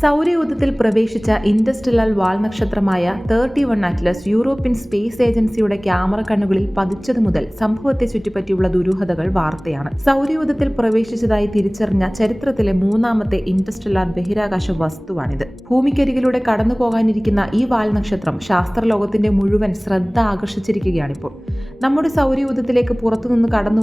സൗരയൂഥത്തിൽ പ്രവേശിച്ച ഇൻഡസ്ട്രിയൽ വാൽ നക്ഷത്രമായ thirty one Atlas European space ഏജൻസിയുടെ ക്യാമറ കണ്ണുകളിൽ പതിച്ചതു മുതൽ സംഭവത്തെ ചുറ്റിപ്പറ്റിയുള്ള ദുരൂഹതകൾ വാർത്തയാണ്. സൗരയൂഥത്തിൽ പ്രവേശിച്ചതായി തിരിച്ചറിഞ്ഞ ചരിത്രത്തിലെ മൂന്നാമത്തെ ഇൻഡസ്ട്രിയൽ ബഹിരാകാശ വസ്തുവാണിത്. ഭൂമിക്കരികിലൂടെ കടന്നു പോകാനിരിക്കുന്ന ഈ വാൽ നക്ഷത്രം ശാസ്ത്രലോകത്തിന്റെ മുഴുവൻ ശ്രദ്ധ ആകർഷിച്ചിരിക്കുകയാണിപ്പോൾ. നമ്മുടെ സൗരയൂഥത്തിലേക്ക് പുറത്തുനിന്ന് കടന്നു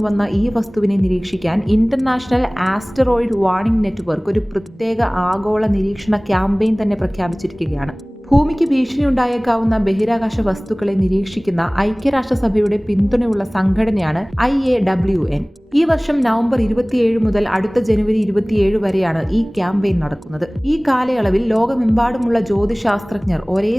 വന്ന ഈ വസ്തുവിനെ നിരീക്ഷിക്കാൻ ഇന്റർനാഷണൽ ആസ്റ്ററോയിഡ് വാർണിംഗ് നെറ്റ്വർക്ക് ഒരു പ്രത്യേക ആഗോള നിരീക്ഷണ ക്യാമ്പയിൻ തന്നെ പ്രഖ്യാപിച്ചിരിക്കുകയാണ്. ഭൂമിക്ക് ഭീഷണിയുണ്ടായേക്കാവുന്ന ബഹിരാകാശ വസ്തുക്കളെ നിരീക്ഷിക്കുന്ന ഐക്യരാഷ്ട്രസഭയുടെ പിന്തുണയുള്ള സംഘടനയാണ് ഐ എ ഡബ്ല്യു എൻ. ഈ വർഷം നവംബർ ഇരുപത്തിയേഴ് മുതൽ അടുത്ത ജനുവരി ഇരുപത്തിയേഴ് വരെയാണ് ഈ ക്യാമ്പയിൻ നടക്കുന്നത്. ഈ കാലയളവിൽ ലോകമെമ്പാടുമുള്ള ജ്യോതിശാസ്ത്രജ്ഞർ ഒരേ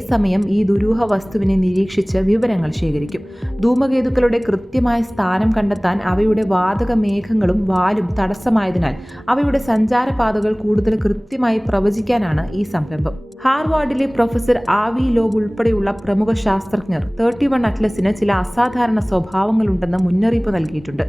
സമയം ഈ ദുരൂഹ വസ്തുവിനെ നിരീക്ഷിച്ച് വിവരങ്ങൾ ശേഖരിക്കും. ധൂമകേതുക്കളുടെ കൃത്യമായ സ്ഥാനം കണ്ടെത്താൻ അവയുടെ വാതക മേഘങ്ങളും വാലും തടസ്സമായതിനാൽ അവയുടെ സഞ്ചാരപാതകൾ കൂടുതൽ കൃത്യമായി പ്രവചിക്കാനാണ് ഈ സംരംഭം. ഹാർവാർഡിലെ പ്രൊഫസർ ആവി ലോബ് ഉൾപ്പെടെയുള്ള പ്രമുഖ ശാസ്ത്രജ്ഞർ തേർട്ടി വൺ അറ്റ്ലസിന് ചില അസാധാരണ സ്വഭാവങ്ങളുണ്ടെന്ന് മുന്നറിയിപ്പ് നൽകിയിട്ടുണ്ട്.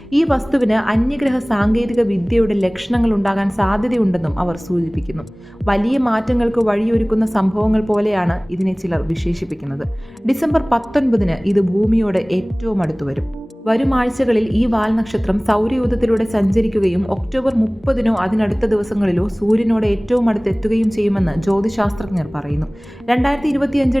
ഈ വസ്തുവിന് അന്യഗ്രഹ സാങ്കേതിക വിദ്യയുടെ ലക്ഷണങ്ങൾ ഉണ്ടാകാൻ സാധ്യതയുണ്ടെന്നും അവർ സൂചിപ്പിക്കുന്നു. വലിയ മാറ്റങ്ങൾക്ക് വഴിയൊരുക്കുന്ന സംഭവങ്ങൾ പോലെയാണ് ഇതിനെ ചിലർ വിശേഷിപ്പിക്കുന്നത്. ഡിസംബർ പത്തൊൻപതിന് ഇത് ഭൂമിയോട് ഏറ്റവും അടുത്തു വരും വരും ആഴ്ചകളിൽ ഈ വാൽ നക്ഷത്രം സൗരയൂഥത്തിലൂടെ സഞ്ചരിക്കുകയും ഒക്ടോബർ മുപ്പതിനോ അതിനടുത്ത ദിവസങ്ങളിലോ സൂര്യനോട് ഏറ്റവും അടുത്തെത്തുകയും ചെയ്യുമെന്ന് ജ്യോതിശാസ്ത്രജ്ഞർ പറയുന്നു. രണ്ടായിരത്തി ഇരുപത്തിയഞ്ച്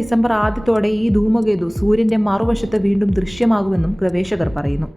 ഡിസംബർ ആദ്യത്തോടെ ഈ ധൂമകേതു സൂര്യന്റെ മറുവശത്ത് വീണ്ടും ദൃശ്യമാകുമെന്നും ഗവേഷകർ പറയുന്നു.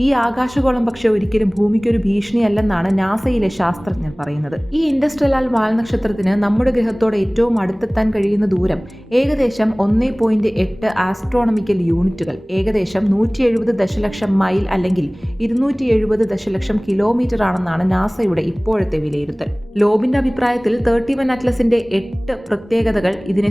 ഈ ആകാശഗോളം പക്ഷേ ഒരിക്കലും ഭൂമിക്കൊരു ഭീഷണിയല്ലെന്നാണ് നാസയിലെ ശാസ്ത്രജ്ഞർ പറയുന്നത്. ഈ ഇൻഡസ്ട്രിയൽ വാൽ നക്ഷത്രത്തിന് നമ്മുടെ ഗ്രഹത്തോട് ഏറ്റവും അടുത്തെത്താൻ കഴിയുന്ന ദൂരം ഏകദേശം ഒന്നേ പോയിന്റ് എട്ട് ആസ്ട്രോണമിക്കൽ യൂണിറ്റുകൾ. ഏകദേശം നൂറ്റി എഴുപത് ദശലക്ഷം മൈൽ അല്ലെങ്കിൽ ഇരുന്നൂറ്റി എഴുപത് ദശലക്ഷം കിലോമീറ്റർ ആണെന്നാണ് നാസയുടെ ഇപ്പോഴത്തെ വിലയിരുത്തൽ. ലോബിന്റെ അഭിപ്രായത്തിൽ തേർട്ടി വൺ അറ്റ്ലസിന്റെ എട്ട് പ്രത്യേകതകൾ ഇതിനെ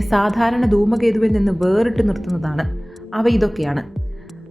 സാധാരണ ധൂമകേതുവിൽ നിന്ന് വേറിട്ട് നിർത്തുന്നതാണ്. അവ ഇതൊക്കെയാണ്.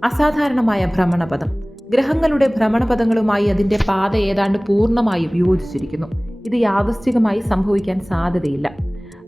അസാധാരണമായ ഭ്രമണപഥം. ഗ്രഹങ്ങളുടെ ഭ്രമണപഥങ്ങളുമായി അതിന്റെ പാത ഏതാണ്ട് പൂർണമായും യോജിച്ചിരിക്കുന്നു ഇത് യാദൃശ്ചികമായി സംഭവിക്കാൻ സാധ്യതയില്ല.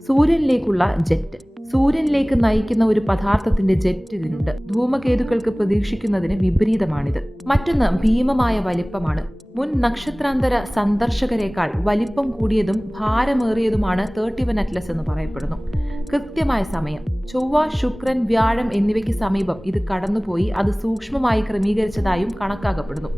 സൂര്യനിലേക്കുള്ള ജെറ്റ്. സൂര്യനിലേക്ക് നയിക്കുന്ന ഒരു പദാർത്ഥത്തിന്റെ ജെറ്റ് ഇതിനുണ്ട്. ധൂമകേതുക്കൾക്ക് പ്രതീക്ഷിക്കുന്നതിന് വിപരീതമാണിത്. മറ്റൊന്ന് ഭീമമായ വലിപ്പമാണ്. മുൻ നക്ഷത്രാന്തര സന്ദർശകരെക്കാൾ വലിപ്പം കൂടിയതും ഭാരമേറിയതുമാണ് തേർട്ടി വൺ അറ്റ്ലസ് എന്ന് പറയപ്പെടുന്നു. കൃത്യമായ സമയം. ചൊവ്വ ശുക്രൻ വ്യാഴം എന്നിവയ്ക്ക് സമീപം ഇത് കടന്നുപോയി. അത് സൂക്ഷ്മമായി ക്രമീകരിച്ചതായും കണക്കാക്കപ്പെടുന്നു.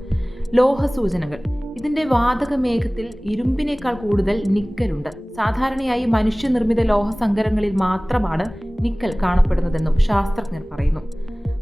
ലോഹ സൂചനകൾ ഇതിന്റെ വാതക മേഘത്തിൽ ഇരുമ്പിനേക്കാൾ കൂടുതൽ നിക്കലുണ്ട് സാധാരണയായി മനുഷ്യനിർമ്മിത ലോഹസങ്കരങ്ങളിൽ മാത്രമാണ് നിക്കൽ കാണപ്പെടുന്നതെന്നും ശാസ്ത്രജ്ഞർ പറയുന്നു.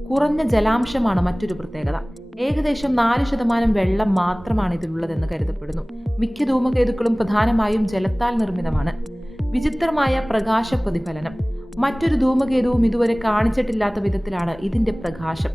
കുറഞ്ഞ ജലാംശമാണ് മറ്റൊരു പ്രത്യേകത. ഏകദേശം നാല് ശതമാനം വെള്ളം മാത്രമാണ് ഇതിലുള്ളതെന്ന് കരുതപ്പെടുന്നു. മിക്ക ധൂമകേതുക്കളും പ്രധാനമായും ജലത്താൽ നിർമ്മിതമാണ്. വിചിത്രമായ പ്രകാശ പ്രതിഫലനം മറ്റൊരു ധൂമകേതുവും ഇതുവരെ കാണിച്ചിട്ടില്ലാത്ത വിധത്തിലാണ് ഇതിന്റെ പ്രകാശം.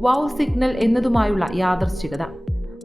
വൗ സിഗ്നൽ എന്നതുമായുള്ള യാദർശ്ചികത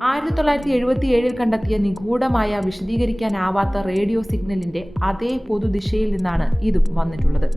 ആയിരത്തി തൊള്ളായിരത്തി എഴുപത്തി ഏഴിൽ കണ്ടെത്തിയ നിഗൂഢമായ വിശദീകരിക്കാനാവാത്ത റേഡിയോ സിഗ്നലിന്റെ അതേ പൊതുദിശയിൽ നിന്നാണ് ഇതും വന്നിട്ടുള്ളത്.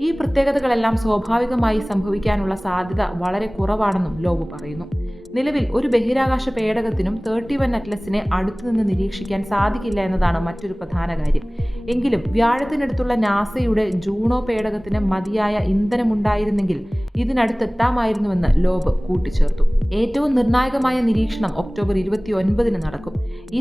ഈ പ്രത്യേകതകളെല്ലാം സ്വാഭാവികമായി സംഭവിക്കാനുള്ള സാധ്യത വളരെ കുറവാണെന്നും ലോബ് പറയുന്നു. നിലവിൽ ഒരു ബഹിരാകാശ പേടകത്തിനും തേർട്ടി വൺ അറ്റ്ലസിനെ അടുത്തുനിന്ന് നിരീക്ഷിക്കാൻ സാധിക്കില്ല എന്നതാണ് മറ്റൊരു പ്രധാന കാര്യം. എങ്കിലും വ്യാഴത്തിനടുത്തുള്ള നാസയുടെ ജൂണോ പേടകത്തിന് മതിയായ ഇന്ധനമുണ്ടായിരുന്നെങ്കിൽ ഇതിനടുത്തെത്താമായിരുന്നുവെന്ന് ലോബ് കൂട്ടിച്ചേർത്തു. ഏറ്റവും നിർണായകമായ നിരീക്ഷണം ഒക്ടോബർ ഇരുപത്തി ഒൻപതിന് നടക്കും. ഈ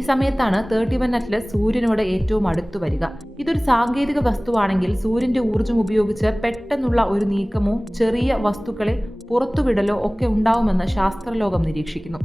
സമയത്താണ് തേർട്ടി വൺ അറ്റ്ലസ് സൂര്യനോട് ഏറ്റവും അടുത്തു വരിക. ഇതൊരു സാങ്കേതിക വസ്തുവാണെങ്കിൽ സൂര്യന്റെ ഊർജം ഉപയോഗിച്ച് പെട്ടെന്നുള്ള ഒരു നീക്കമോ ചെറിയ വസ്തുക്കളെ പുറത്തുവിടലോ ഒക്കെ ഉണ്ടാവുമെന്ന് ശാസ്ത്രലോകം നിരീക്ഷിക്കുന്നു.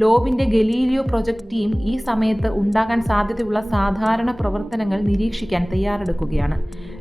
ലോബിന്റെ ഗലീലിയോ പ്രൊജക്ട് ടീം ഈ സമയത്ത് ഉണ്ടാകാൻ സാധ്യതയുള്ള സാധാരണ പ്രവർത്തനങ്ങൾ നിരീക്ഷിക്കാൻ തയ്യാറെടുക്കുകയാണ്.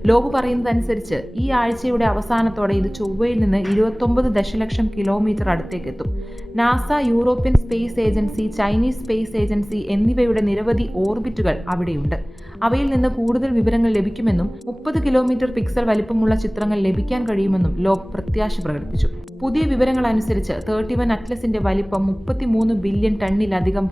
ലോബ് പറയുന്നതനുസരിച്ച് ഈ ആഴ്ചയുടെ അവസാനത്തോടെ ഇത് ചൊവ്വയിൽ നിന്ന് ഇരുപത്തൊമ്പത് ദശലക്ഷം കിലോമീറ്റർ അടുത്തേക്ക് എത്തും NASA European space agency Chinese space agency എന്നിവയുടെ നിരവധി ഓർബിറ്റുകൾ അവിടെയുണ്ട്. അവയിൽ നിന്ന് കൂടുതൽ വിവരങ്ങൾ ലഭിക്കുമെന്നും മുപ്പത് കിലോമീറ്റർ പിക്സൽ വലിപ്പമുള്ള ചിത്രങ്ങൾ ലഭിക്കാൻ കഴിയുമെന്നും ലോബ് പ്രത്യാശ പ്രകടിപ്പിച്ചു. പുതിയ വിവരങ്ങൾ അനുസരിച്ച് തേർട്ടി വൺ അറ്റ്ലസിന്റെ വലിപ്പം മുപ്പത്തിമൂന്ന് ബില്യൺ ടണ്ണിലധികം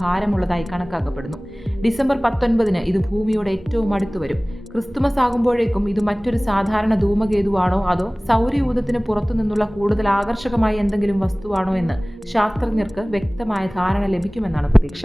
ഭാരമുള്ളതായി കണക്കാക്കപ്പെടുന്നു. ഡിസംബർ പത്തൊൻപതിന് ഇത് ഭൂമിയോട് ഏറ്റവും അടുത്തു വരും. ക്രിസ്തുമസ് ആകുമ്പോഴേക്കും ഇത് മറ്റൊരു സാധാരണ ധൂമകേതുവാണോ അതോ സൗരയൂഥത്തിന് പുറത്തു നിന്നുള്ള കൂടുതൽ ആകർഷകമായ എന്തെങ്കിലും വസ്തുവാണോ എന്ന് ശാസ്ത്രജ്ഞർക്ക് വ്യക്തമായ ധാരണ ലഭിക്കുമെന്നാണ് പ്രതീക്ഷ.